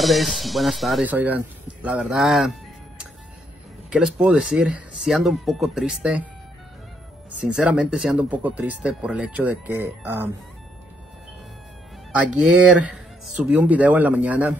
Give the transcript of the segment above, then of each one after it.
tardes, buenas tardes, oigan, la verdad, ¿qué les puedo decir? Si ando un poco triste, sinceramente si ando un poco triste por el hecho de que ayer subí un video en la mañana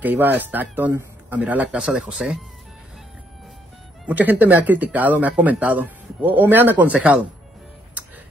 que iba a Stockton a mirar la casa de José. Mucha gente me ha criticado, me ha comentado o, o me han aconsejado.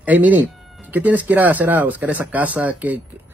Hey Mini, ¿qué tienes que ir a hacer a buscar esa casa? ¿Qué, qué?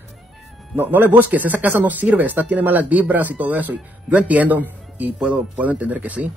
No, no le busques, esa casa no sirve, está, tiene malas vibras y todo eso. Y yo entiendo y puedo, puedo entender que sí.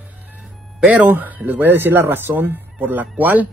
Pero les voy a decir la razón por la cual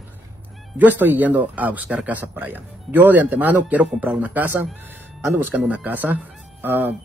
yo estoy yendo a buscar casa para allá. Yo de antemano quiero comprar una casa, ando buscando una casa. Uh,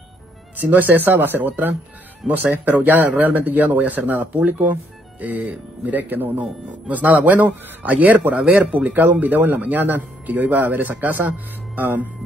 si no es esa, va a ser otra, no sé, pero ya realmente ya no voy a hacer nada público. Eh, miré que no, no, no, es nada bueno. Ayer por haber publicado un video en la mañana que yo iba a ver esa casa,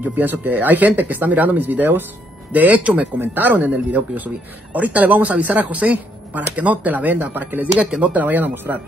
yo pienso que hay gente que está mirando mis videos. De hecho, me comentaron en el video que yo subí. Ahorita le vamos a avisar a José para que no te la venda, para que les diga que no te la vayan a mostrar.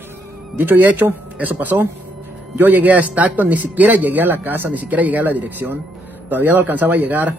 Dicho y hecho, eso pasó. Yo llegué a Stockton, ni siquiera llegué a la casa, ni siquiera llegué a la dirección. Todavía no alcanzaba a llegar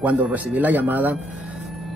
cuando recibí la llamada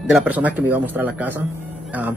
de la persona que me iba a mostrar la casa,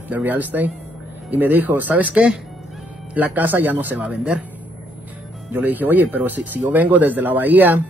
de real estate y me dijo, ¿sabes qué? La casa ya no se va a vender. Yo le dije, oye, pero si, si yo vengo desde la bahía,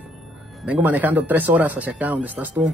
vengo manejando tres horas hacia acá donde estás tú,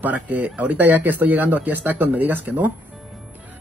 para que ahorita ya que estoy llegando aquí a Stockton me digas que no.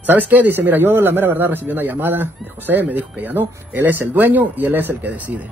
¿Sabes qué? Dice, mira, yo la mera verdad recibí una llamada de José, me dijo que ya no. Él es el dueño y él es el que decide.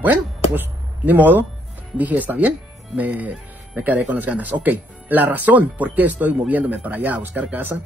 Bueno, pues ni modo. Dije, está bien, me, me con las ganas. Ok, la razón por qué estoy moviéndome para allá a buscar casa.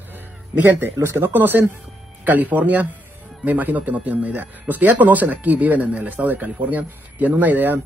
Mi gente, los que no conocen California, me imagino que no tienen una idea. Los que ya conocen aquí, viven en el estado de California, tienen una idea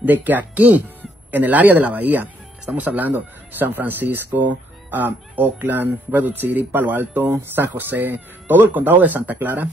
de que aquí, en el área de la bahía, estamos hablando San Francisco, um, Oakland, Redwood City, Palo Alto, San José, todo el condado de Santa Clara,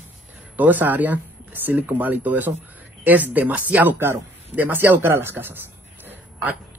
toda esa área, Silicon Valley y todo eso, es demasiado caro, demasiado cara las casas.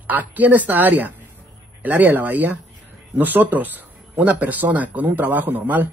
Aquí en esta área, el área de la bahía, nosotros, una persona con un trabajo normal,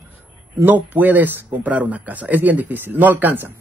no puedes comprar una casa. Es bien difícil, no alcanzan.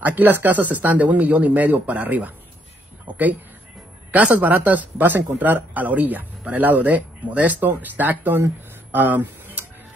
Aquí las casas están de un millón y medio para arriba. ¿Ok? Casas baratas vas a encontrar a la orilla, para el lado de Modesto, Stockton. Um,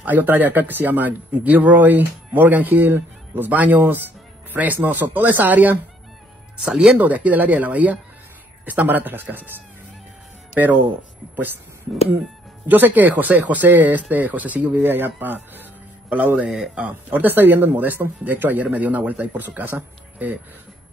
hay otra área acá que se llama Gilroy, Morgan Hill, Los Baños, Fresno, o toda esa área, saliendo de aquí del área de la bahía, están baratas las casas. Pero, pues, yo sé que José, José, este, Josécillo vive allá para lado de... Uh, ahorita está viviendo en Modesto. De hecho, ayer me dio una vuelta ahí por su casa. Eh,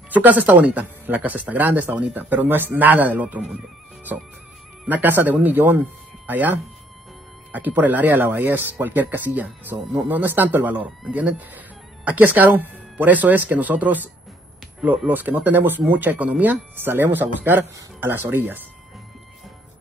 su casa está bonita. La casa está grande, está bonita. Pero no es nada del otro mundo. So, una casa de un millón allá. Aquí por el área de la bahía es cualquier casilla. So, no, no, no es tanto el valor. ¿Entienden? Aquí es caro. Por eso es que nosotros, lo, los que no tenemos mucha economía, salemos a buscar a las orillas.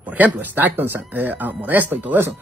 Por ejemplo, Stockton, eh, Modesto y todo eso.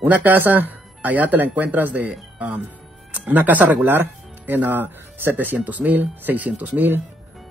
Una casa allá te la encuentras de um, una casa regular en uh, 700 mil, 600 mil,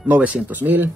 900 mil.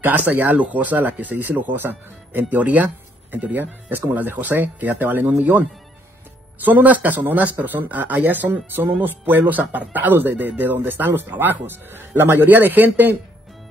Casa ya lujosa, la que se dice lujosa, en teoría, en teoría, es como las de José, que ya te valen un millón. Son unas casononas, pero son, allá son, son unos pueblos apartados de, de, de donde están los trabajos. La mayoría de gente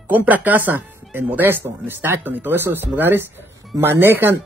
compra casa en Modesto, en Stockton y todos esos lugares, manejan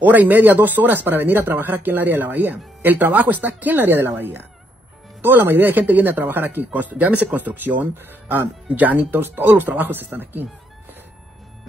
hora y media, dos horas para venir a trabajar aquí en el área de la bahía. El trabajo está aquí en el área de la bahía. Toda la mayoría de gente viene a trabajar aquí. Llámese construcción, janitors, todos los trabajos están aquí.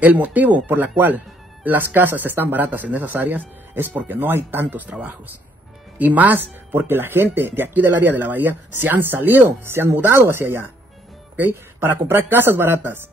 El motivo por la cual las casas están baratas en esas áreas es porque no hay tantos trabajos. Y más porque la gente de aquí del área de la bahía se han salido, se han mudado hacia allá. ¿okay? Para comprar casas baratas.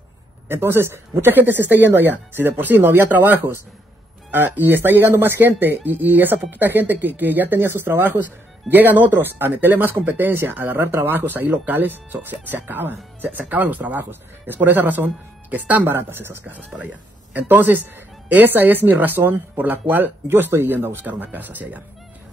Entonces, mucha gente se está yendo allá. Si de por sí no había trabajos, Uh, y está llegando más gente y, esa poquita gente que, ya tenía sus trabajos, llegan otros a meterle más competencia, a agarrar trabajos ahí locales, se, acaban, se, acaban los trabajos. Es por esa razón que están baratas esas casas para allá. Entonces, esa es mi razón por la cual yo estoy yendo a buscar una casa hacia allá.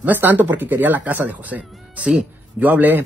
No es tanto porque quería la casa de José. Sí, yo hablé,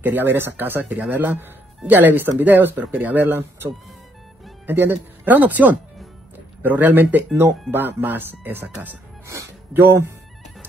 quería ver esa casa, quería verla. Ya la he visto en videos, pero quería verla. So, ¿Entienden? Era una opción pero realmente no va más esa casa. Yo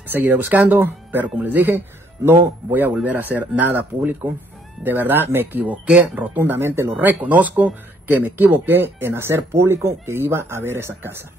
seguiré buscando, pero como les dije, no voy a volver a hacer nada público. De verdad me equivoqué rotundamente, lo reconozco que me equivoqué en hacer público que iba a ver esa casa.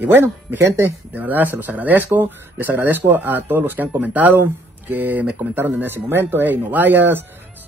Y bueno, mi gente, de verdad se los agradezco. Les agradezco a todos los que han comentado, que me comentaron en ese momento, hey, no vayas,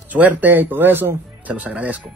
suerte y todo eso. Se los agradezco.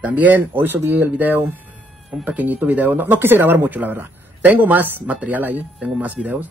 También hoy subí el video, un pequeñito video. No, no quise grabar mucho, la verdad. Tengo más material ahí, tengo más videos.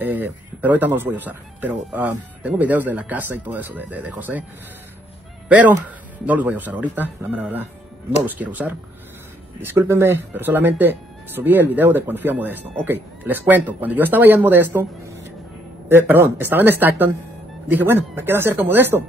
Eh, pero ahorita no los voy a usar. Pero ah, tengo videos de la casa y todo eso de, de, José. Pero no los voy a usar ahorita, la mera verdad. No los quiero usar. Discúlpenme, pero solamente subí el video de cuando fui a Modesto. Ok, les cuento, cuando yo estaba allá en Modesto, eh, perdón, estaba en Stockton, dije, bueno, me queda cerca Modesto.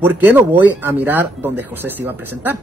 ¿Por qué no voy a mirar donde José se iba a presentar?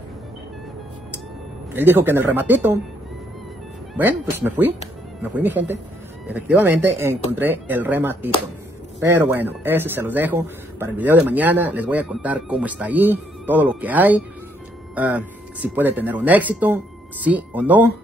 Él dijo que en el rematito. Bueno, pues me fui, me fui mi gente. Efectivamente encontré el rematito. Pero bueno, ese se los dejo para el video de mañana. Les voy a contar cómo está ahí, todo lo que hay, uh, si puede tener un éxito, sí o no.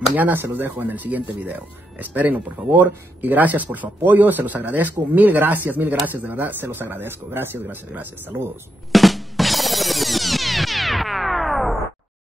Mañana se los dejo en el siguiente video. Espérenlo, por favor. Y gracias por su apoyo. Se los agradezco. Mil gracias, mil gracias. De verdad, se los agradezco. Gracias, gracias, gracias. Saludos.